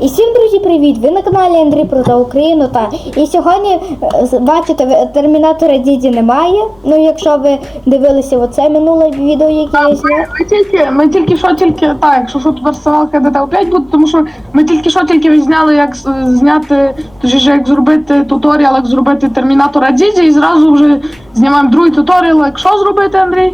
І всім друзі, привіт! Ви на каналі Андрій про за Україну. Та і сьогодні е, бачите, термінатора Діді немає. Ну, якщо ви дивилися оце минуле відео, яке я зняв. Ми тільки, ми тільки що тільки, так, якщо що тепер ставалка ДТ 5 буде, тому що ми тільки що тільки відзняли, як зняти, точніше, як зробити туторіал, як зробити термінатора Дідзі, і зразу вже знімаємо другий туторіал, як що зробити, Андрій?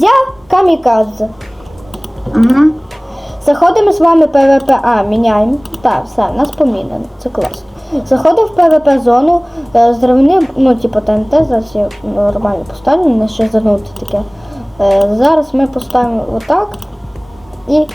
Я Камікадзе. Угу. Заходимо з вами ПВП. а, міняємо. Так, все, нас помінено. Це класно. Заходимо в ПВП зону, е, зрівнив, ну, типу ТНТ, зараз я нормально поставлю, не ще занути таке. Е, зараз ми поставимо отак і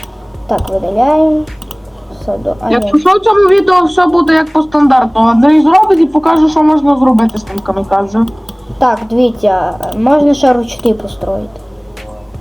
так видаляємо. А. Якщо що в цьому відео все буде як по стандарту, Андрій зробить і покаже, що можна зробити з тим камікадзе. Так, дивіться, можна ще ручки построїти.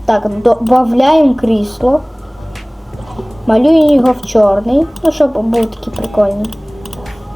Так, додаємо крісло. Малюємо його в чорний, ну щоб був такий прикольний.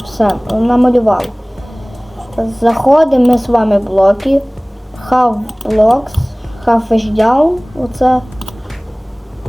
Все, намалювали. Заходимо ми з вами блоки. Have blocks, have fish down. Оце.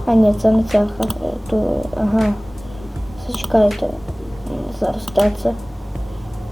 А ні, це не це. Have, ту, ага. Зачекайте. Зараз де це?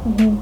Угу.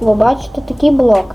Ви бачите такий блок.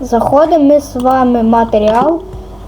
Заходимо ми з вами матеріал.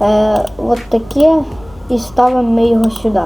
Е, от таке і ставимо ми його сюди.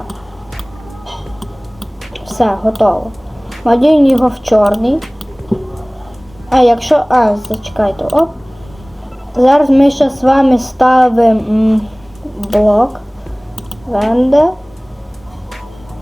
Все, готово. Малюємо його в чорний. А якщо. А, зачекайте, оп. Зараз ми ще з вами ставимо блок. Венде.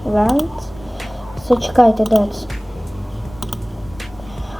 Вент. Зачекайте, де це?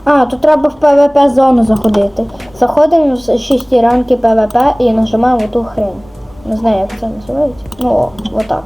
А, тут треба в ПВП зону заходити. Заходимо з 6 ранки ПВП і нажимаємо ту хрень. Не знаю, як це називається. Ну, о, отак.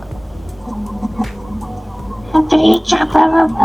Трічка ПВП.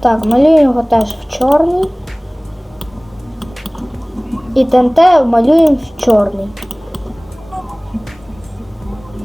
Так, малюємо його теж в чорний. І ТНТ малюємо в чорний.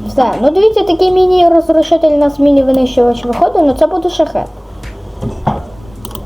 Все, ну дивіться, такий міні-розрушитель у нас міні-винищувач виходить, ну це буде шахет.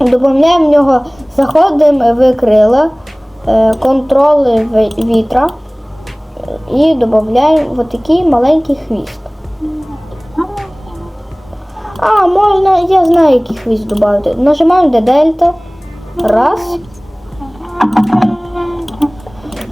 Добавляємо в нього, заходимо в крила, е, контроли вітра і додаємо в такий маленький хвіст. А, можна, я знаю, який хвіст додати. Нажимаємо де дельта. Раз.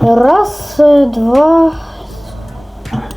Раз, е, два.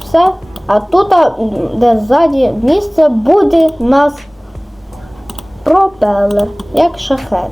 Все. А тут, де ззаді місце, буде у нас пропелер, як шахет.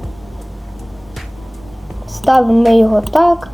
Ставимо його так.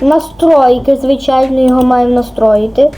Настройки, звичайно, його маємо настроїти.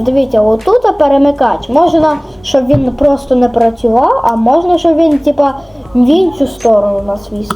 Дивіться, отут перемикач. Можна, щоб він просто не працював, а можна, щоб він, типа, в іншу сторону нас віз.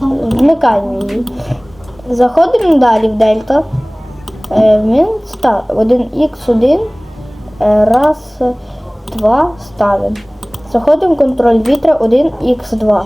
Вмикаємо її. Заходимо далі в дельта. Е, Він став 1х1. Е, Раз, два, ставимо. Заходимо в контроль вітра 1х2.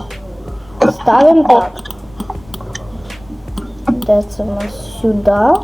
Ставимо так. Де це в нас сюди?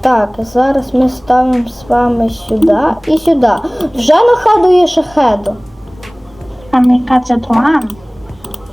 Так, зараз ми ставимо з вами сюди і сюди. Вже нагадує шахеду.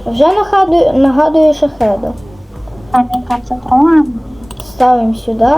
Вже нагадує, нагадує шахеду. Ставимо сюди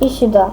і сюди.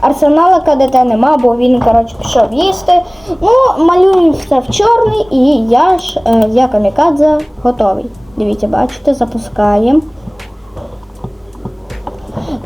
Арсенала КДТ нема, бо він, коротше, пішов їсти. Ну, малюємо все в чорний і я ж, е, я камікадзе готовий. Дивіться, бачите, запускаємо.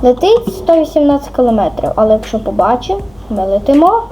Летить 118 км, але якщо побачимо, ми летимо.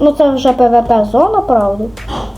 Ну це вже ПВП зона, правда.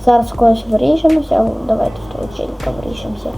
Зараз когось виріжемося. Давайте в того виріжемося.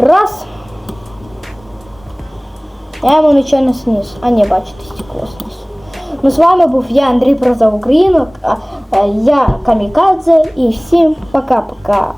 Раз. Я йому нічого не сніс. А ні, бачите, стекло сніс. Ну з вами був я, Андрій про за Україну. а, е, Я Камікадзе і всім пока-пока.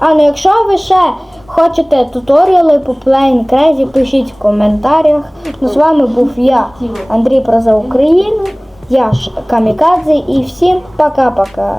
А ну якщо ви ще хочете туторіали по Plane Crazy, пишіть в коментарях. Ну з вами був я, Андрій Проза Україну. Я ж Камікадзе і всім пока-пока.